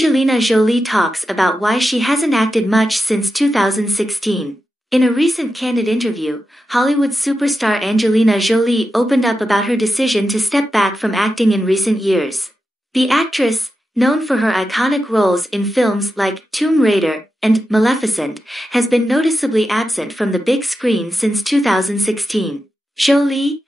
Angelina Jolie talks about why she hasn't acted much since 2016. In a recent Candid interview, Hollywood superstar Angelina Jolie opened up about her decision to step back from acting in recent years. The actress, known for her iconic roles in films like Tomb Raider and Maleficent, has been noticeably absent from the big screen since 2016. Jolie,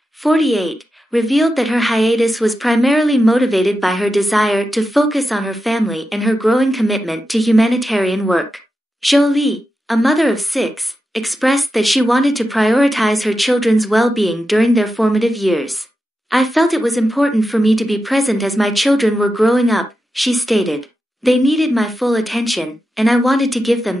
48, revealed that her hiatus was primarily motivated by her desire to focus on her family and her growing commitment to humanitarian work. Jolie, a mother of six, expressed that she wanted to prioritize her children's well-being during their formative years. I felt it was important for me to be present as my children were growing up, she stated. They needed my full attention, and I wanted to give them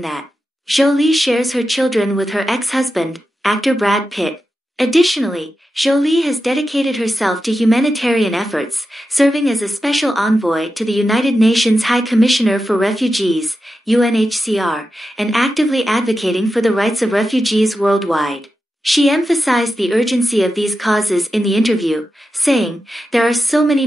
that. Jolie shares her children with her ex-husband, actor Brad Pitt. Additionally, Jolie has dedicated herself to humanitarian efforts, serving as a special envoy to the United Nations High Commissioner for Refugees, UNHCR, and actively advocating for the rights of refugees worldwide. She emphasized the urgency of these causes in the interview, saying, There are so many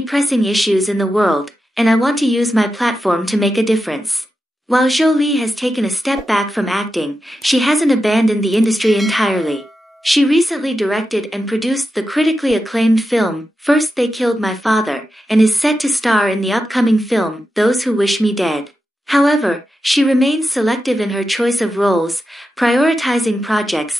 pressing issues in the world, and I want to use my platform to make a difference. While Jolie has taken a step back from acting, she hasn't abandoned the industry entirely. She recently directed and produced the critically acclaimed film, First They Killed My Father, and is set to star in the upcoming film, Those Who Wish Me Dead. However, she remains selective in her choice of roles, prioritizing projects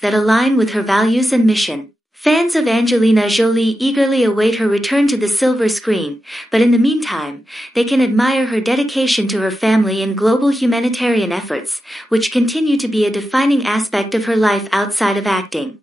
that align with her values and mission. Fans of Angelina Jolie eagerly await her return to the silver screen, but in the meantime, they can admire her dedication to her family and global humanitarian efforts, which continue to be a defining aspect of her life outside of acting.